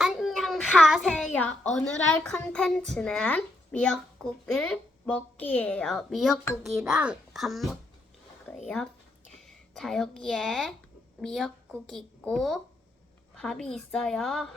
안녕하세요. 오늘 할 컨텐츠는 미역국을 먹기예요. 미역국이랑 밥 먹고요. 자, 여기에 미역국이 있고 밥이 있어요.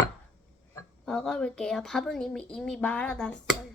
먹어볼게요. 밥은 이미 이미 말아놨어요.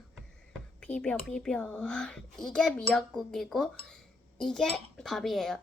비벼 비벼. 이게 미역국이고 이게 밥이에요.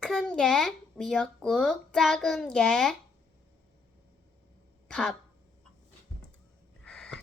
큰 게 미역국, 작은 게 밥.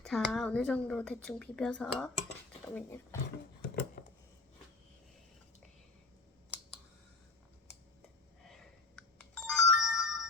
자, 어느 정도 대충 비벼서 잠깐만요. 이렇게.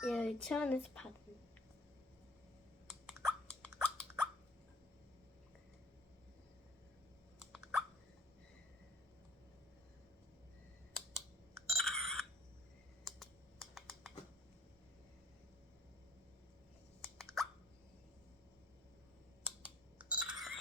예, 유치원에서 받은.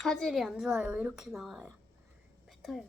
화질이 안 좋아요. 이렇게 나와요. 뱉어요.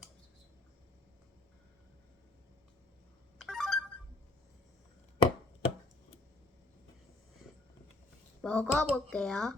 먹어볼게요.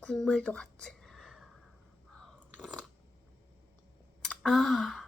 국물도 같이. 아,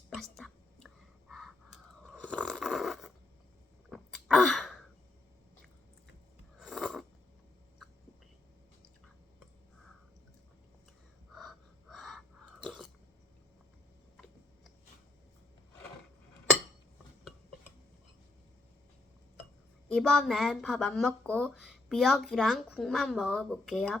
이번엔 밥 안 먹고 미역이랑 국만 먹어볼게요.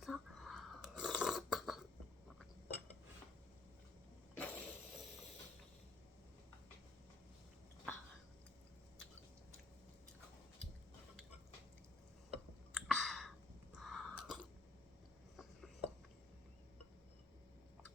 자.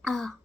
아.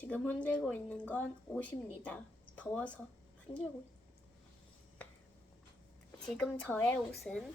지금 흔들고 있는 건 옷입니다. 더워서 흔들고. 있- 지금 저의 옷은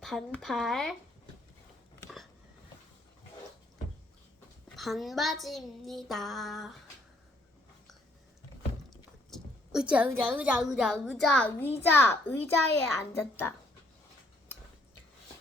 반팔 반바지입니다. 의자 의자 의자 의자 의자 의자 의자에 앉았다.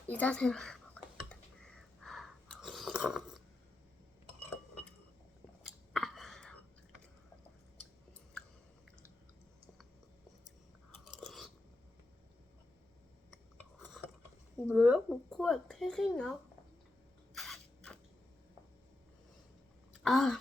이 자세로 왜 코에 캐시냐? 아,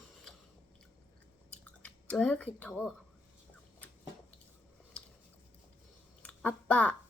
왜 이렇게 더워? 아빠,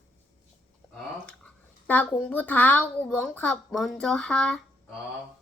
어? 나 공부 다 하고 멍카 먼저 하. 어?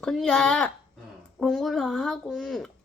근데 응. 공부 다 하고 응.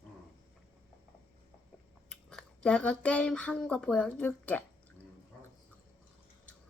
내가 게임 한 거 보여줄게. 응. 알았어.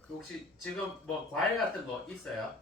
혹시 지금 뭐 과일 같은 거 있어요?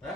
네?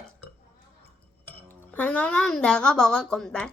어, 바나나는 내가 먹을 건데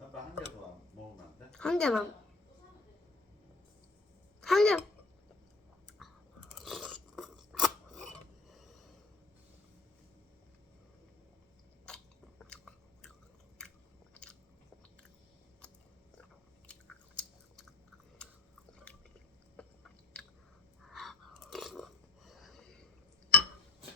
아빠 한 개 더 먹으면 안 돼? 한 개만.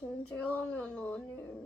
정지하면 아니.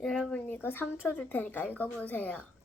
여러분 이거 3초 줄 테니까 읽어보세요.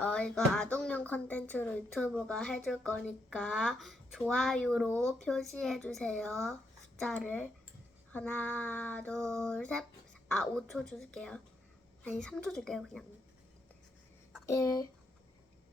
어, 이거 아동용 컨텐츠로 유튜브가 해줄 거니까 좋아요로 표시해주세요. 숫자를. 하나, 둘, 셋. 아, 5초 줄게요. 아니, 3초 줄게요, 그냥. 1,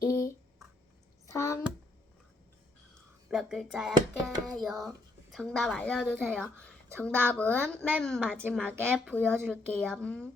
2, 3. 몇 글자야, 깨요. 정답 알려주세요. 정답은 맨 마지막에 보여줄게요.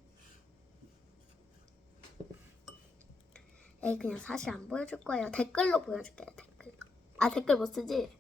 에이 그냥 사실 안 보여줄 거예요. 댓글로 보여줄게요. 댓글. 아 댓글 못 쓰지?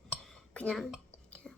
그냥, 그냥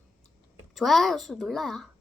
좋아요 수 눌러요.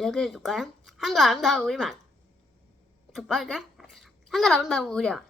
여기 해줄까요? 한글 아름다운 우리말. 더 빠르게. 한글 아름다운 우리말.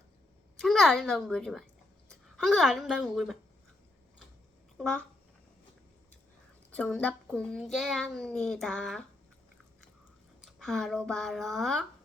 한글 아름다운 우리말. 한글 아름다운 우리말. 뭐? 정답 공개합니다. 바로 바로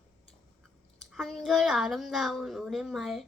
한글 아름다운 우리말.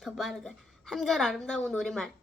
더 빠르게. 한글 아름다운 우리말.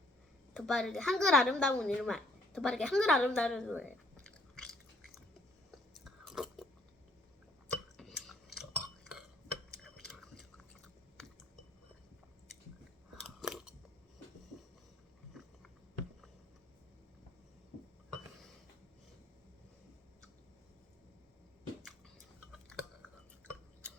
더 빠르게. 한글 아름다운 우리말. 더 빠르게. 한글 아름다운 우리말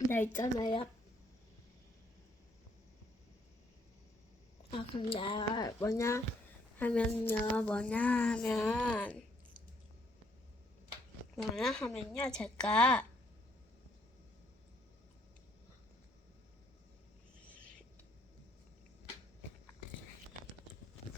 네 있잖아요. 아 근데 뭐냐 하면요 뭐냐 하면 뭐냐 하면요 제가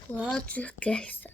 보여줄 게 있어요.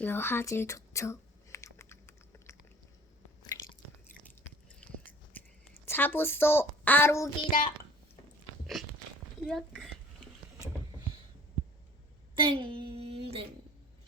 이거 화질 좋 사부소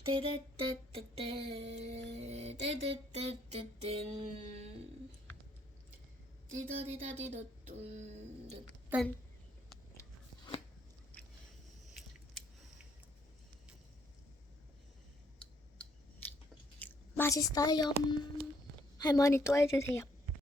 떼떼떼떼뚠 디더디다디도뚠 맛있어요. 할머니 또 해주세요